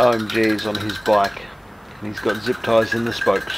OMGs on his bike. And he's got zip ties in the spokes.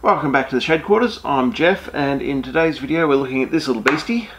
Welcome back to the Shed Quarters, I'm Jeff and in today's video we're looking at this little beastie,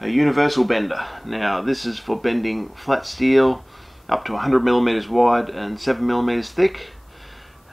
a universal bender. Now this is for bending flat steel up to 100 millimeters wide and 7 millimeters thick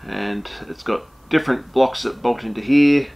and it's got different blocks that bolt into here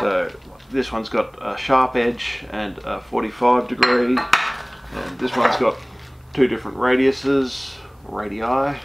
so this one's got a sharp edge and a 45 degree and this one's got two different radiuses radii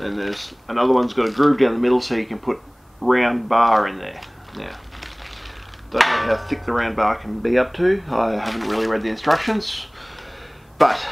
and there's another one's got a groove down the middle so you can put round bar in there. Now, don't know how thick the round bar can be up to. I haven't really read the instructions. But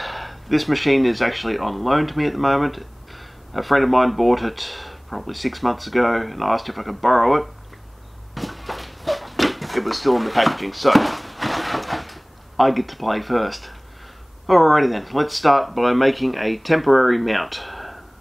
this machine is actually on loan to me at the moment. A friend of mine bought it probably six months ago and I asked if I could borrow it. Was still in the packaging, so I get to play first. Alrighty then, let's start by making a temporary mount.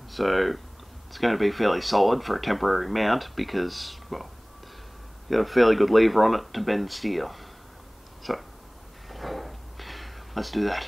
So it's going to be fairly solid for a temporary mount because, well, you got a fairly good lever on it to bend steel. So, let's do that.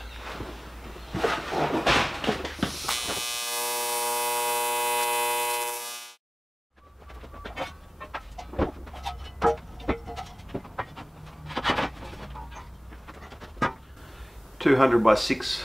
Two hundred by six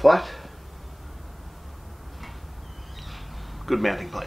flat. good mounting plate.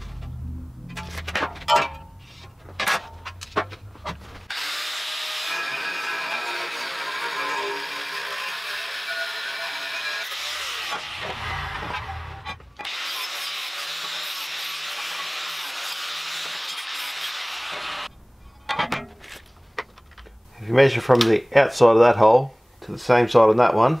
Measure from the outside of that hole to the same side on that one,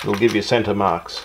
it'll give you center marks.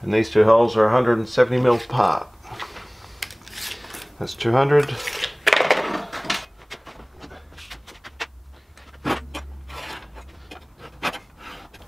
And these two holes are 170 mil apart. That's 200. If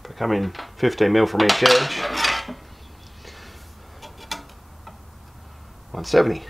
I come in 15 mil from each edge, 170.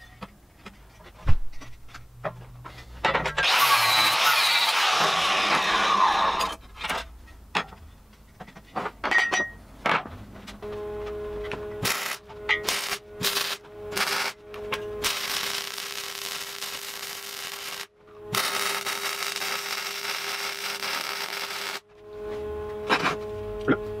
Blah.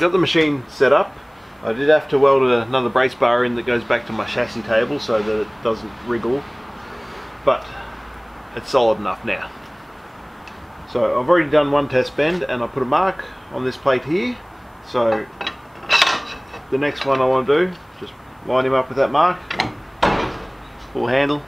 Got the machine set up. I did have to weld another brace bar in that goes back to my chassis table so that it doesn't wriggle. But it's solid enough now. So I've already done one test bend and I put a mark on this plate here. So the next one I want to do, just line him up with that mark, full handle,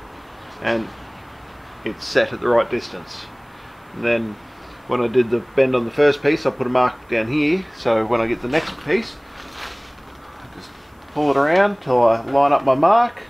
and it's set at the right distance. And then when I did the bend on the first piece I put a mark down here. So when I get the next piece I just pull it around till I line up my mark.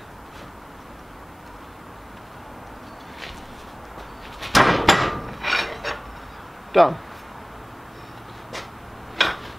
Done.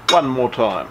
One more time.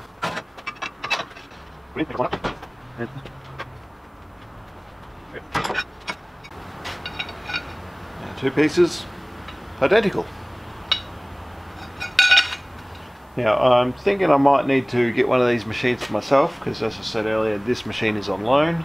Two pieces identical now I'm thinking I might need to get one of these machines for myself because as I said earlier this machine is on loan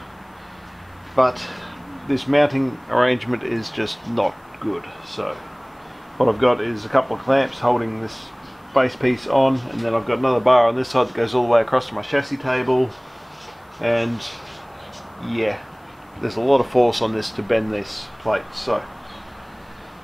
but this mounting arrangement is just not good. So what I've got is a couple of clamps holding this base piece on and then I've got another bar on this side that goes all the way across to my chassis table and yeah there's a lot of force on this to bend this plate so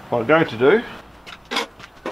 what I'm going to do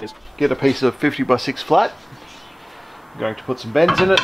is get a piece of 50 by 6 flat Going to put some bends in it.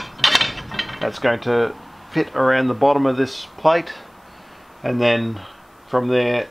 That's going to fit around the bottom of this plate and then from there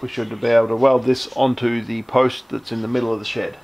we should be able to weld this onto the post that's in the middle of the shed.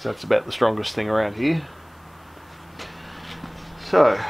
So that's about the strongest thing around here. So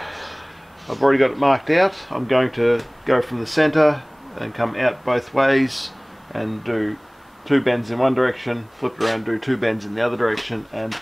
I've already got it marked out. I'm going to go from the center and come out both ways and do two bends in one direction, flip it around, do two bends in the other direction and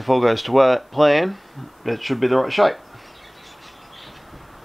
if all goes to plan, it should be the right shape.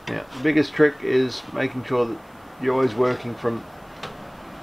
Now, the biggest trick is making sure that you're always working from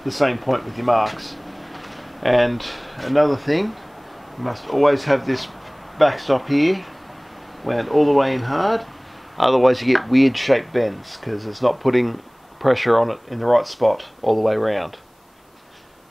the same point with your marks. And another thing, you must always have this backstop here wound all the way in hard. Otherwise you get weird shaped bends because it's not putting pressure on it in the right spot all the way around.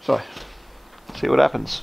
So, see what happens.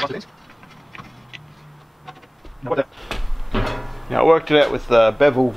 Now I worked it out with the bevel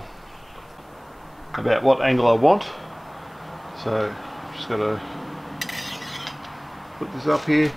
about what angle I want. So just got to put this up here.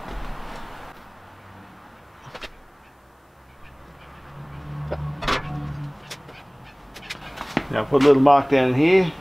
Now put a little mark down here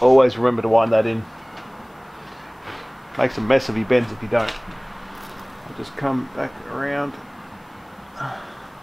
always remember to wind that in. Makes a mess of your bends if you don't. I'll just come back around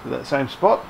to that same spot.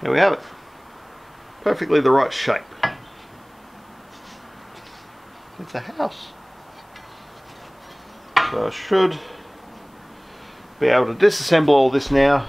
There we have it. Perfectly the right shape. It's a house. So I should be able to disassemble all this now,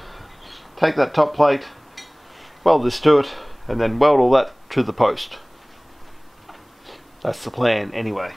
take that top plate, weld this to it and then weld all that to the post. That's the plan anyway.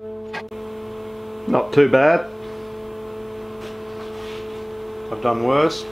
Not too bad. I've done worse.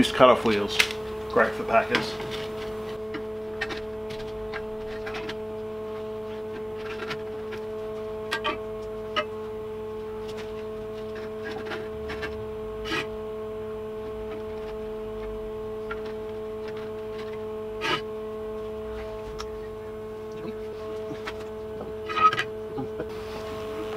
Used cut-off wheels. Great for packers.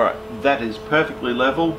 Alright, that is perfectly level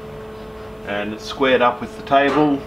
and it's squared up with the table.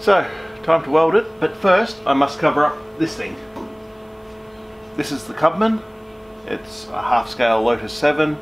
So, time to weld it, but first I must cover up this thing. This is the Cubman. It's a half-scale Lotus 7.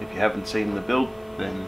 If you haven't seen the build, then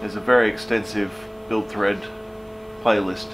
there's a very extensive build thread playlist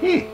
here.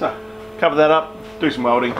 So, cover that up, do some welding,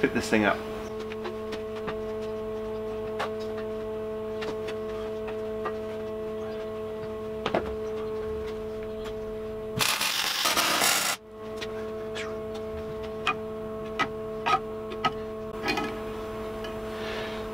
fit this thing up.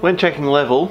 When checking level,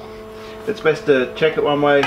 it's best to check it one way,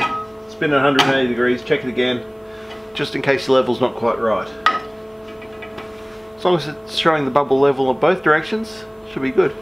spin it 180 degrees, check it again, just in case the level's not quite right. As long as it's showing the bubble level in both directions, should be good.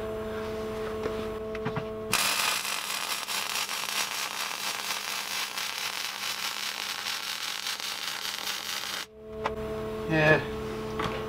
Yeah,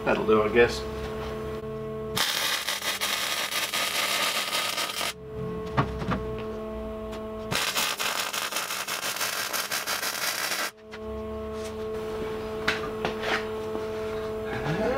that'll do I guess.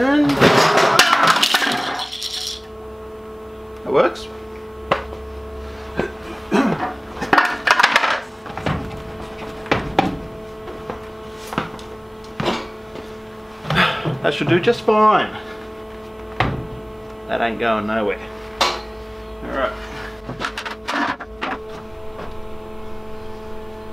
And that works. That should do just fine. That ain't going nowhere. Alright.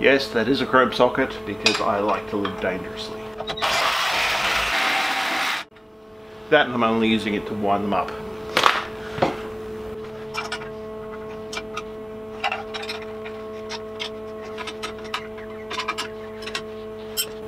Yes, that is a chrome socket because I like to live dangerously. That and I'm only using it to wind them up.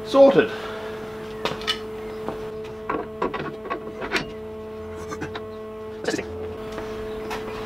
Sorted.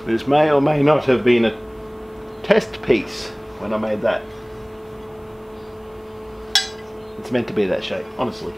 This may or may not have been a test piece when I made that. It's meant to be that shape, honestly.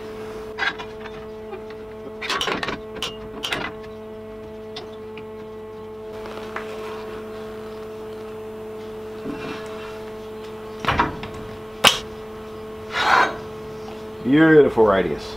Beautiful radius.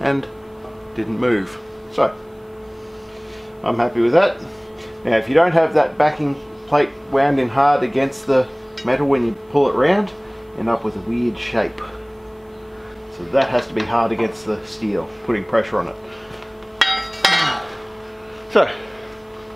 And didn't move. So, I'm happy with that. Now if you don't have that backing plate wound in hard against the metal when you pull it round, end up with a weird shape. So that has to be hard against the steel, putting pressure on it. So,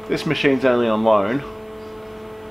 this machine's only on loan.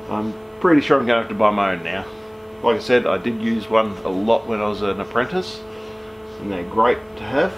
I'm pretty sure I'm going to have to buy my own now. Like I said, I did use one a lot when I was an apprentice, and they're great to have.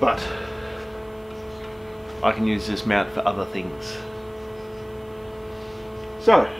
But I can use this mount for other things. So,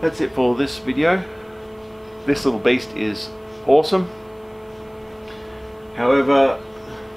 that's it for this video. This little beast is awesome. However,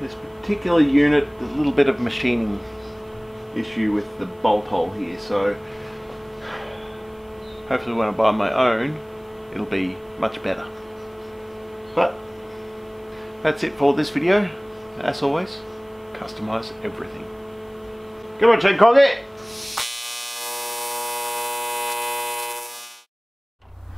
this particular unit, there's a little bit of machining issue with the bolt hole here, so hopefully when I buy my own, it'll be much better. But, that's it for this video. As always, customize everything. Come on, Shane Coggett!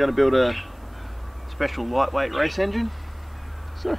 Going to build a special lightweight race engine. So,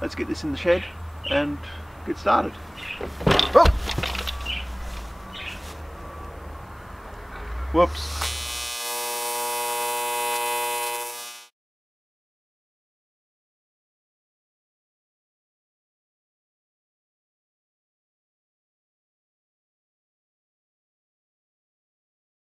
let's get this in the shed and get started. Oh! Whoops.